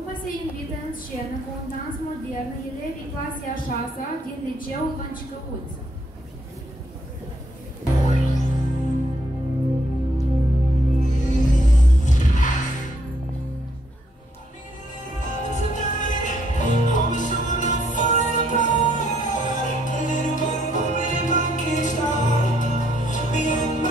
Acum se invită în scenă cu un dans modern elevii clasei a șasea din liceul Vâncicăuț.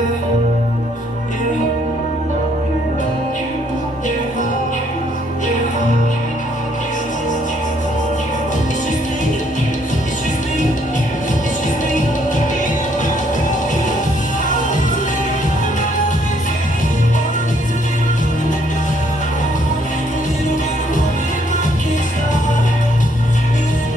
você.